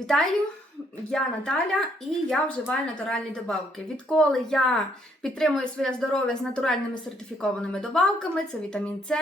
Вітаю! Я Наталя і я вживаю натуральні добавки. Відколи я підтримую своє здоров'я з натуральними сертифікованими добавками, це вітамін С,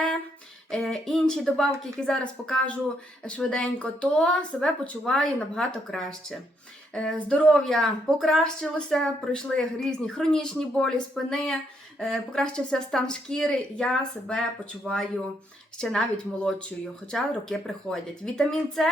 е, інші добавки, які зараз покажу швиденько, то себе почуваю набагато краще. Е, Здоров'я покращилося, пройшли різні хронічні болі спини, е, покращився стан шкіри. Я себе почуваю ще навіть молодшою, хоча роки приходять. Вітамін С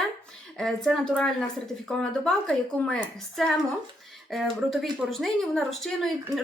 це натуральна сертифікована добавка, яку ми сцемо в ротовій порожнині. Вона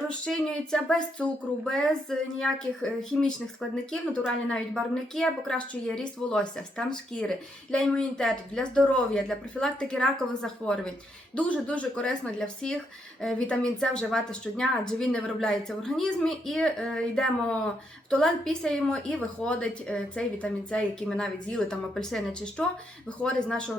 розчинюється без цукру, без е, ніяких е, хімічних складників, натуральні навіть барвники, покращує ріст волосся, стан шкіри для імунітету, для здоров'я, для профілактики ракових захворювань. Дуже дуже корисно для всіх е, вітамін С вживати щодня, адже він не виробляється в організмі. І е, йдемо в туалет, пісяємо, і виходить е, цей вітамін С, який ми навіть з'їли, там апельсини чи що, виходить з нашого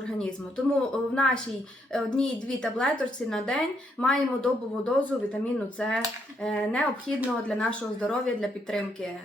організму. Тому е, в нашій е, одній-дві таблеточці на день маємо добову дозу вітаміну С е, необхідного для нашого здоров'я, для підтримки е,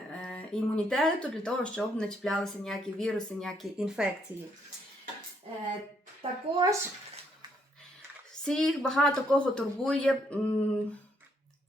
імунітету, для того, щоб не чіплялися ніякі віруси, ніякі інфекції. Е, Також всіх багато кого турбує.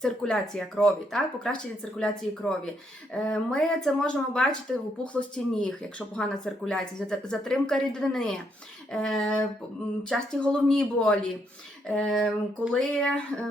Циркуляція крові, так, покращення циркуляції крові. Е, Ми це можемо бачити в опухлості ніг, якщо погана циркуляція, затримка рідини, е, часті головні болі, е, коли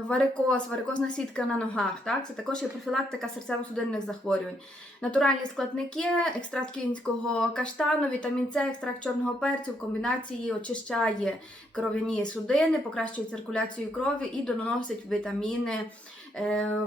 варикоз, варикозна сітка на ногах, так, це також є профілактика серцево-судинних захворювань. Натуральні складники, екстракт кінського каштану, вітамін С, екстракт чорного перцю в комбінації очищає кров'яні судини, покращує циркуляцію крові і доносить вітаміни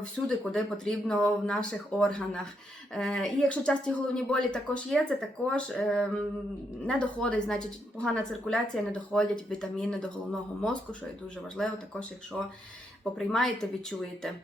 всюди, куди потрібно в наших органах. Е, І якщо часті головні болі також є, це також ем, не доходить, значить погана циркуляція, не доходять вітаміни до головного мозку, що є дуже важливо, також якщо поприймаєте, відчуєте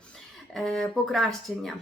Е, покращення.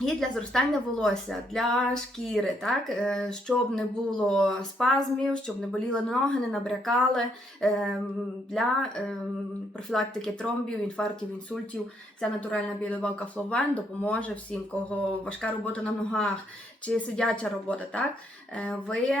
І для зростання волосся, для шкіри, так, е, щоб не було спазмів, щоб не боліли ноги, не набрякали, ем, для ем, профілактики тромбів, інфарктів, інсультів. Ця натуральна біодобавка Фловен допоможе всім, кого важка робота на ногах чи сидяча робота. Так, Е, ви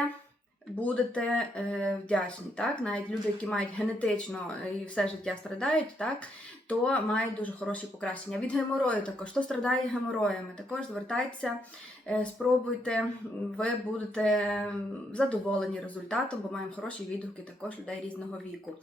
будете е, вдячні. Так? Навіть люди, які мають генетично е, і все життя страдають, так? то мають дуже хороші покращення. Від геморою також. Хто страдає гемороями, також звертайтеся, е, спробуйте, ви будете задоволені результатом, бо маємо хороші відгуки також людей різного віку.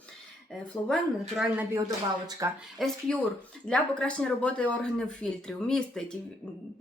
Е, Фловен натуральна біодобавочка. Еспюр для покращення роботи органів фільтрів містить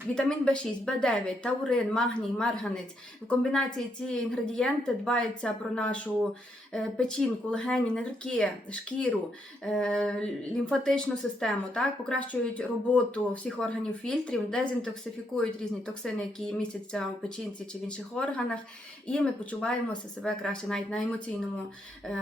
вітамін В6, В9, таурин, магній, марганець. В комбінації ці інгредієнти дбаються про нашу е, печінку, легені, нирки, шкіру, е, лімфатичну систему, так, покращують роботу всіх органів фільтрів, дезінтоксифікують різні токсини, які містяться у печінці чи в інших органах, і ми почуваємося себе краще навіть на емоційному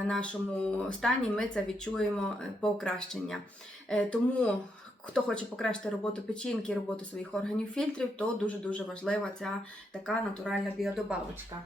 нашому стані. Ми це відчуємо е, покращення. Е, Тому хто хоче покращити роботу печінки, роботу своїх органів фільтрів, то дуже дуже важлива ця така натуральна біодобавочка.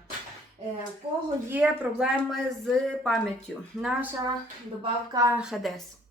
Е, У кого є проблеми з пам'яттю? Наша добавка Хедес.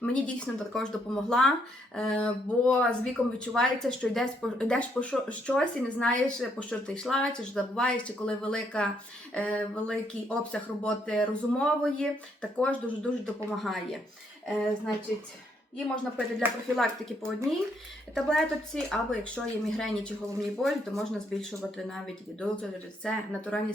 Мені дійсно також допомогла, е, бо з віком відчувається, що йдеш по йдеш по що- щось і не знаєш, по що ти йшла, чи ж забуваєш, чи коли велика, е, великий обсяг роботи розумової, також дуже дуже допомагає. Е, Значить, її можна пити для профілактики по одній таблеточці, або якщо є мігрені чи головні болі, то можна збільшувати навіть дозу. Це натуральні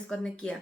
складники.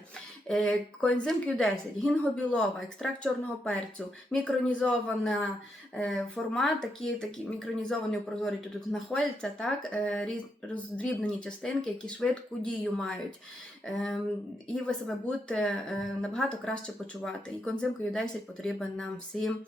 Е, Коензим Q10, гінгобілова, екстракт чорного перцю, мікронізована е, формат, такі, такі мікронізовані у прозорі тут знаходяться, так, е, роздрібнені частинки, які швидку дію мають. Ем, І ви себе будете набагато краще почувати. І коензим Q10 потрібен нам всім.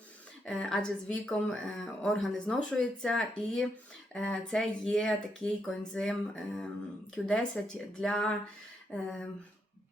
Е, Адже з віком е, органи зношуються, і е, це є такий коензим ем, Q10 для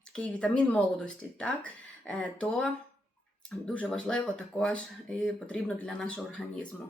такий вітамін молодості, так? То дуже важливо також і потрібно для нашого організму.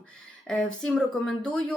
Всім рекомендую.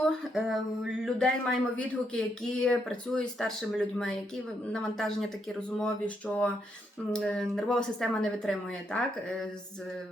Людей маємо відгуки, які працюють з старшими людьми, які навантаження такі розумові, що нервова система не витримує так? з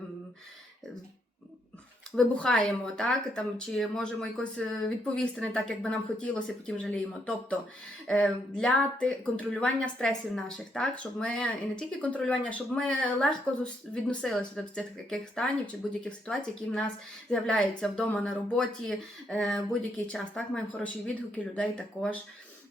вибухаємо, так там чи можемо якось е, відповісти не так, як би нам хотілося, потім жаліємо. Тобто е, для контролювання стресів наших, так щоб ми і не тільки контролювання, щоб ми легко відносилися до цих таких станів чи будь-яких ситуацій, які в нас з'являються вдома на роботі, е, будь-який час. Так маємо хороші відгуки людей також.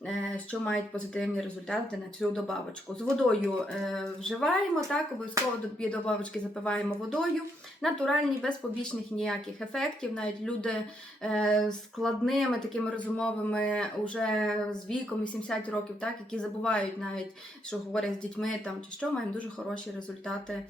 Е, Що мають позитивні результати на цю добавочку. З водою е, вживаємо, так, обов'язково до добавочки запиваємо водою. Натуральні, без побічних ніяких ефектів. Навіть люди е, складними, такими розумовими, уже з віком 80 років, так, які забувають навіть, що говорять з дітьми там чи що, маємо дуже хороші результати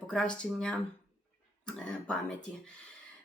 покращення пам'яті.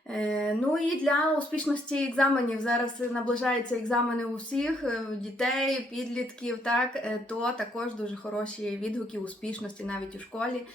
Е, Ну і для успішності екзаменів зараз наближаються екзамени у всіх е, дітей, підлітків, так е, то також дуже хороші відгуки успішності навіть у школі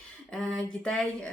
дітей.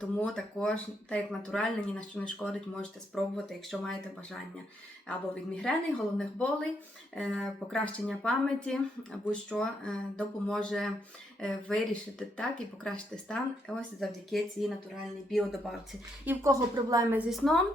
Тому також, так як натурально, ні на що не шкодить, можете спробувати, якщо маєте бажання. Або від мігрени, головних болей, е, покращення пам'яті, або що е, допоможе е, вирішити так і покращити стан ось завдяки цій натуральній біодобавці. І в кого проблеми зі сном,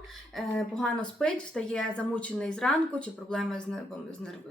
погано спить, встає замучений зранку, чи проблеми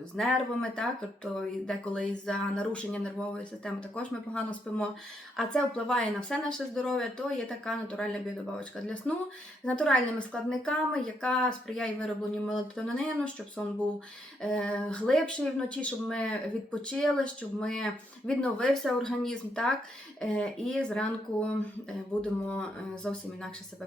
з нервами, так, тобто деколи із-за нарушення нервової системи також ми погано спимо. А це впливає на все наше здоров'я, то є така натуральна біодобавочка для сну з натуральними складниками, яка сприяє виробленню мелатонину, щоб сон був е, глибший вночі, щоб ми відпочили, щоб ми відновився організм, так, е, і зранку е, будемо зовсім інакше себе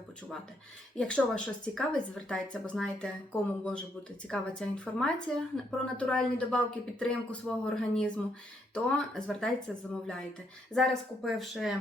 почувати. Якщо вас щось цікавить, звертайтеся, бо знаєте, кому може бути цікава ця інформація про натуральні добавки, підтримку свого організму, то звертайтеся, замовляйте. Зараз, купивши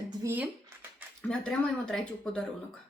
дві, ми отримаємо третю подарунок.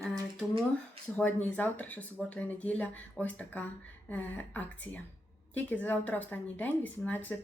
Е, Тому сьогодні і завтра, ще субота і неділя, ось така е, акція. Тільки завтра останній день, 18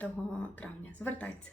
травня. Звертайтеся.